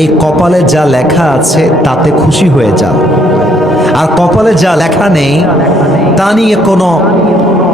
এই কপালে যা লেখা আছে তাতে খুশি হয়ে যা আর কপালে যা লেখা নেই, তা নিয়ে কোনো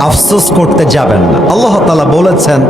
আফসোস করতে যাবেন না। আল্লাহ তালা বলেছেন,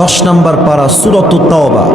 দশ নম্বর পাড়া সুরত তওবা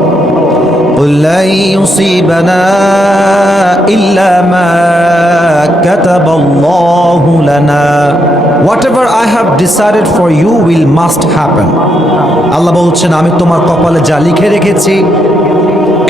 আল্লাহ বলছেন, আমি তোমার কপালে যা লিখে রেখেছি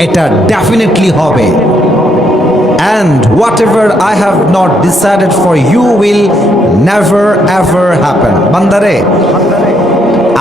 এটা ডেফিনেটলি হবে। And whatever I have not decided for you will never, ever happen বান্দারে,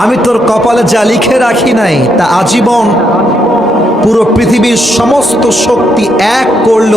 আমি তোর কপালে যা লিখে রাখি নাই, তা আজীবন পুরো পৃথিবীর সমস্ত শক্তি এক করল।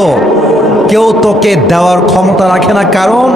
কেউ তোকে দেওয়ার ক্ষমতা রাখে না, কারণ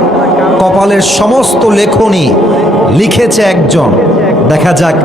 কপালের সমস্ত লেখনী লিখেছে একজন। দেখা যাক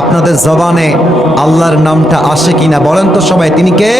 আপনাদের জবানে আল্লাহর নামটা আসে কিনা বলেন তো সবাই তিনি কে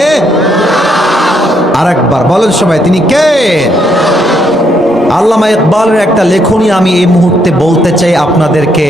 আরেকবার বলেন সবাই তিনি কে আল্লামা ইকবালের একটা লেখনী আমি এই মুহূর্তে বলতে চাই আপনাদেরকে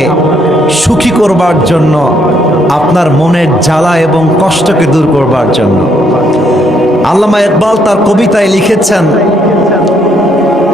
সুখী করবার জন্য আপনার মনের জ্বালা এবং কষ্টকে দূর করবার জন্য আল্লামা ইকবাল তার কবিতায় লিখেছেন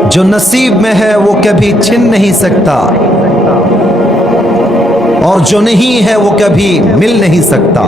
जो नसीब में है वो कभी छिन नहीं सकता اور جو نہیں ہے وہ کبھی مل نہیں سکتا۔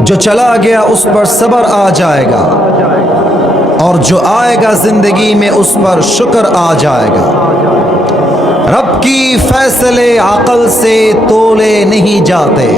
جو چلا گیا اس پر صبر آ جائے گا، اور جو آئے گا زندگی میں اس پر شکر آ جائے گا۔ رب کی فیصلے عقل سے تولے نہیں جاتے۔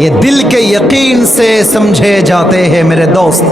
ये दिल के यकीन से समझे जाते हैं मेरे दोस्त।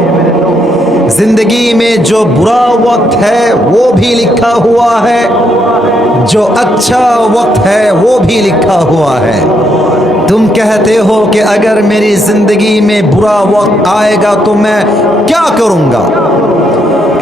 ज़िंदगी में जो बुरा वक्त है, वो भी लिखा हुआ है। जो अच्छा वक्त है, वो भी लिखा हुआ है। तुम कहते हो कि अगर मेरी ज़िंदगी में बुरा वक्त आएगा तो मैं क्या करूँगा?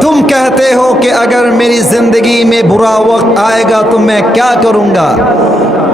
तुम कहते हो कि अगर मेरी ज़िंदगी में बुरा वक्त आएगा तो मैं क्या करूँगा?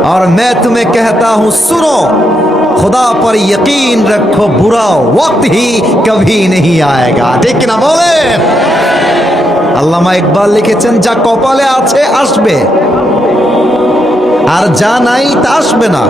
और मैं तुम्हें कहता हूँ, सुनो खुदा पर यकीन रखो बुरा वक्त ही कभी नहीं आएगा ঠিক না বলেন আল্লামা ইকবাল লিখেছেন যা কপালে আছে আসবে আর যা নাই তা আসবে না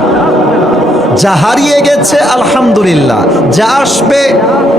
যা হারিয়ে গেছে আলহামদুলিল্লাহ যা আসবে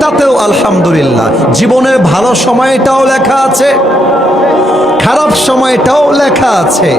তাতেও আলহামদুলিল্লাহ জীবনের ভালো সময়টাও লেখা আছে খারাপ সময়টাও লেখা আছে।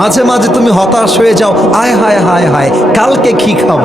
মাঝে মাঝে তুমি হতাশ হয়ে যাও, আয় হায় হায় হায়, কালকে কি খাব?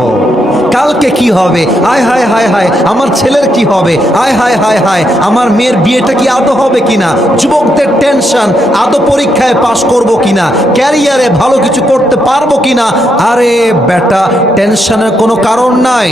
কালকে কি হবে? আয় হায় হায় হায়, আমার ছেলের কি হবে? আয় হায় হায় হায়, আমার মেয়ের বিয়েটা কি আদৌ হবে কিনা? যুবকদের টেনশন, আদৌ পরীক্ষায় পাশ করব কিনা? ক্যারিয়ারে ভালো কিছু করতে পারব কিনা? আরে বেটা, টেনশনের কোনো কারণ নাই।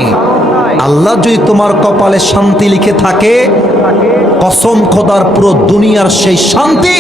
আল্লাহ যদি তোমার কপালে শান্তি লিখে থাকে, কসম খোদার পুরো দুনিয়ার সেই শান্তি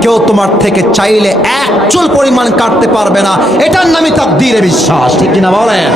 কেউ তোমার থেকে চাইলে এক চুল পরিমাণ কাটতে পারবে না। এটার নামই তাকদীরে বিশ্বাস, ঠিক কিনা বলেন?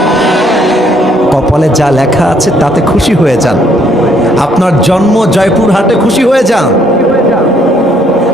কপালে যা লেখা আছে তাতে খুশি হয়ে যান। আপনার জন্ম জয়পুরহাটে খুশি হয়ে যান।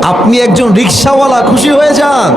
আপনি একজন রিক্সাওয়ালা খুশি হয়ে যান।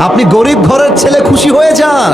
আপনি গরিব ঘরের ছেলে খুশি হয়ে যান।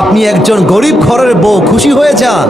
আপনি একজন গরিব ঘরের বউ, খুশি হয়ে যান।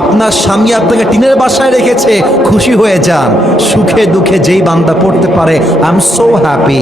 আপনার স্বামী আপনাকে টিনের বাসায় রেখেছে, খুশি হয়ে যান। সুখে দুঃখে যেই বান্দা পড়তে পারে আই এম সো হ্যাপি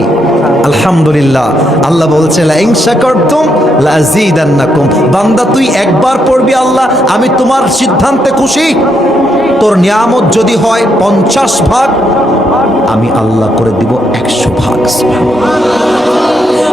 আলহামদুলিল্লাহ। আল্লাহ বলছে লাইং শাকারতুম লাযীদান্নাকুম বান্দা, তুই একবার পড়বি আল্লাহ, আমি তোমার সিদ্ধান্তে খুশি। তোর নিয়ামত যদি হয় পঞ্চাশ ভাগ, আমি আল্লাহ করে দিব একশো ভাগ।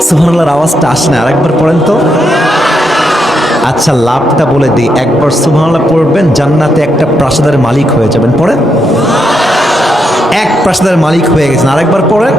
সুবহানাল্লাহর আওয়াজটা আসে না, আরেকবার পড়েন তো। আচ্ছা লাভটা বলে দিই। একবার সুবহানাল্লাহ পড়বেন, জান্নাতে একটা প্রাসাদের মালিক হয়ে যাবেন। পড়েন? এক প্রাসাদের মালিক হয়ে গেছেন। আরেকবার পড়েন।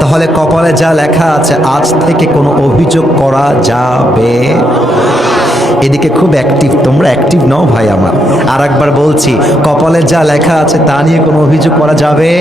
তাহলে কপালে যা লেখা আছে, আজ থেকে কোনো অভিযোগ করা যাবে। এদিকে খুব অ্যাক্টিভ তোমরা অ্যাক্টিভ নও ভাই আমার। আর একবার বলছি, কপালে যা লেখা আছে, তা নিয়ে কোনো অভিযোগ করা যাবে?